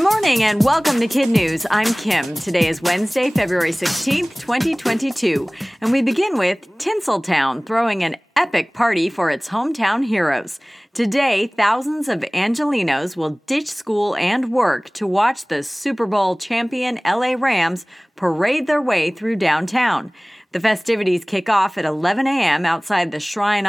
Good morning and welcome to Kid News. I'm Kim. Today is Wednesday, February 16th, 2022, and we begin with Tinseltown throwing an epic party for its hometown heroes. Today, thousands of Angelenos will ditch school and work to watch the Super Bowl champion LA Rams parade their way through downtown. The festivities kick off at 11 a.m. outside the Shrine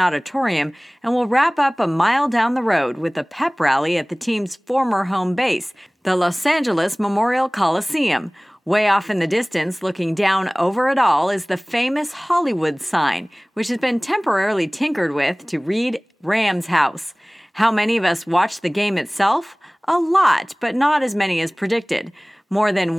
Auditorium and will wrap up a mile down the road with a pep rally at the team's former home base, the Los Angeles Memorial Coliseum. Way off in the distance, looking down over it all, is the famous Hollywood sign, which has been temporarily tinkered with to read Rams House. How many of us watched the game itself? A lot, but not as many as predicted. More than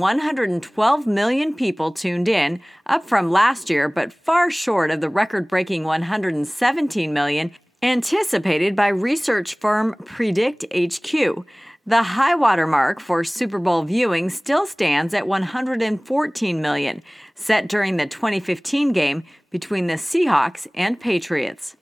112 million people tuned in, up from last year, but far short of the record breaking 117 million anticipated by research firm Predict HQ. The high water mark for Super Bowl viewing still stands at 114 million, set during the 2015 game between the Seahawks and Patriots.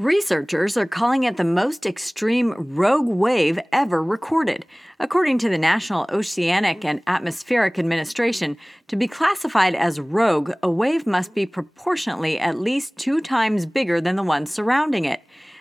Researchers are calling it the most extreme rogue wave ever recorded. According to the National Oceanic and Atmospheric Administration, to be classified as rogue, a wave must be proportionately at least two times bigger than the one surrounding it.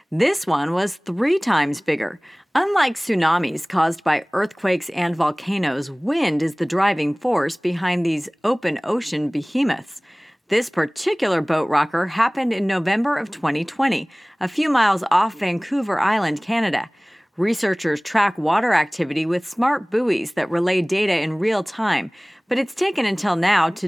This one was three times bigger. Unlike tsunamis caused by earthquakes and volcanoes, wind is the driving force behind these open ocean behemoths. This particular boat rocker happened in November of 2020, a few miles off Vancouver Island, Canada. Researchers track water activity with smart buoys that relay data in real time, but it's taken until now to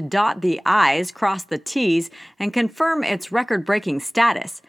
dot the I's, cross the T's, and confirm its record breaking status.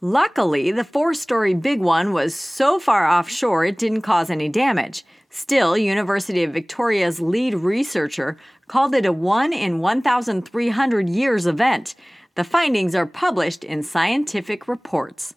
Luckily, the four story big one was so far offshore it didn't cause any damage. Still, University of Victoria's lead researcher called it a 1 in 1,300 years event. The findings are published in scientific reports.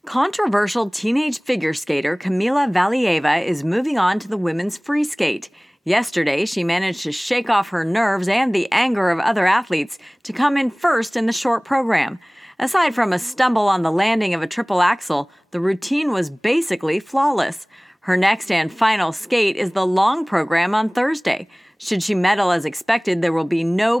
Controversial teenage figure skater Kamila Valieva is moving on to the women's free skate. Yesterday, she managed to shake off her nerves and the anger of other athletes to come in first in the short program. Aside from a stumble on the landing of a triple axel, the routine was basically flawless. Her next and final skate is the long program on Thursday. Should she medal as expected, there will be no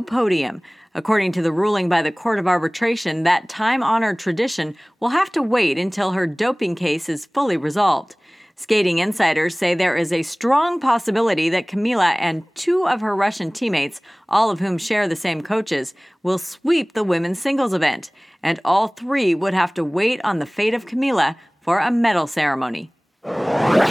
podium. According to the ruling by the Court of Arbitration, that time honored tradition will have to wait until her doping case is fully resolved. Skating insiders say there is a strong possibility that Kamila and two of her Russian teammates, all of whom share the same coaches, will sweep the women's singles event, and all three would have to wait on the fate of Kamila for a medal ceremony.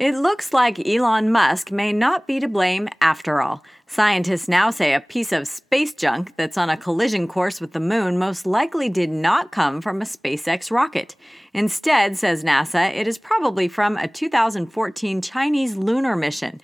It looks like Elon Musk may not be to blame after all. Scientists now say a piece of space junk that's on a collision course with the moon most likely did not come from a SpaceX rocket. Instead, says NASA, it is probably from a 2014 Chinese lunar mission.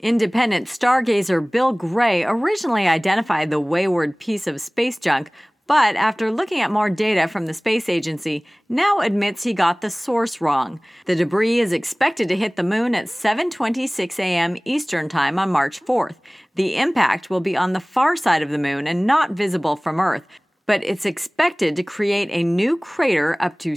Independent stargazer Bill Gray originally identified the wayward piece of space junk but after looking at more data from the space agency, now admits he got the source wrong. The debris is expected to hit the moon at 7:26 a.m. Eastern Time on March 4th. The impact will be on the far side of the moon and not visible from Earth, but it's expected to create a new crater up to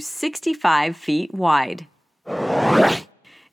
65 feet wide.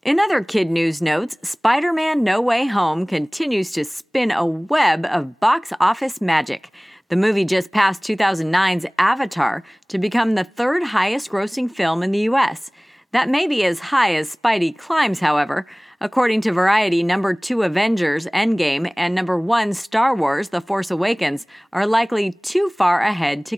In other kid news notes, Spider Man No Way Home continues to spin a web of box office magic. The movie just passed 2009's Avatar to become the third highest grossing film in the US. That may be as high as Spidey climbs, however. According to Variety, number two Avengers Endgame and number one Star Wars The Force Awakens are likely too far ahead to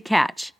catch.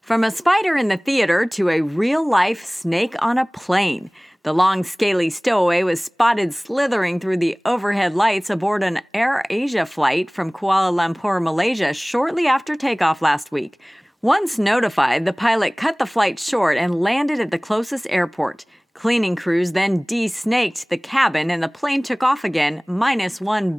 From a spider in the theater to a real life snake on a plane. The long, scaly stowaway was spotted slithering through the overhead lights aboard an Air Asia flight from Kuala Lumpur, Malaysia, shortly after takeoff last week. Once notified, the pilot cut the flight short and landed at the closest airport. Cleaning crews then de-snaked the cabin and the plane took off again, minus one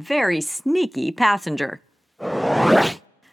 very sneaky passenger.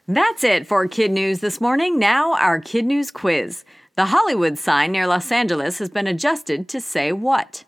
That's it for Kid News this morning. Now, our Kid News quiz. The Hollywood sign near Los Angeles has been adjusted to say what?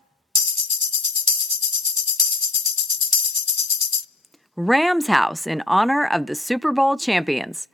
Rams House in honor of the Super Bowl champions.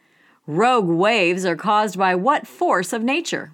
Rogue waves are caused by what force of nature?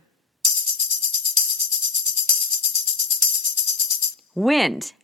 Wind.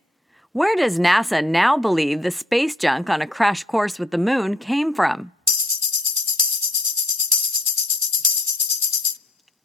Where does NASA now believe the space junk on a crash course with the moon came from?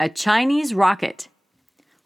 A Chinese rocket.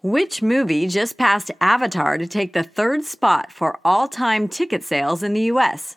Which movie just passed Avatar to take the third spot for all time ticket sales in the US?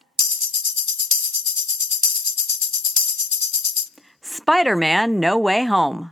Spider Man No Way Home.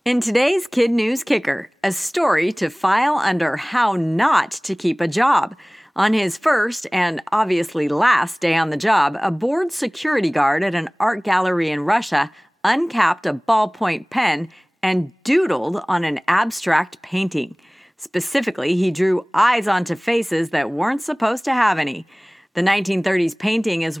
In today's Kid News Kicker, a story to file under how not to keep a job. On his first and obviously last day on the job, a bored security guard at an art gallery in Russia uncapped a ballpoint pen and doodled on an abstract painting. Specifically, he drew eyes onto faces that weren't supposed to have any. The 1930s painting is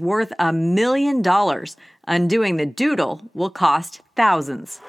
worth a million dollars. Undoing the doodle will cost thousands.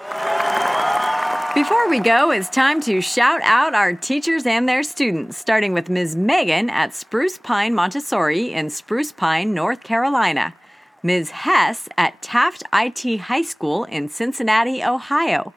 Before we go, it's time to shout out our teachers and their students, starting with Ms. Megan at Spruce Pine Montessori in Spruce Pine, North Carolina, Ms. Hess at Taft IT High School in Cincinnati, Ohio,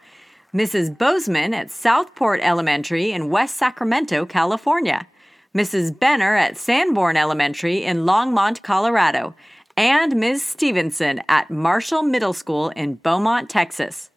Mrs. Bozeman at Southport Elementary in West Sacramento, California, Mrs. Benner at Sanborn Elementary in Longmont, Colorado, and Ms. Stevenson at Marshall Middle School in Beaumont, Texas.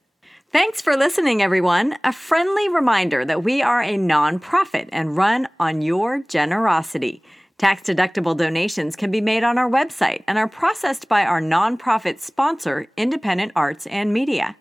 Thanks for listening, everyone. A friendly reminder that we are a nonprofit and run on your generosity. Tax deductible donations can be made on our website and are processed by our nonprofit sponsor, Independent Arts and Media.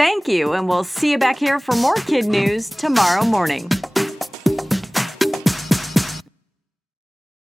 Thank you, and we'll see you back here for more kid news tomorrow morning.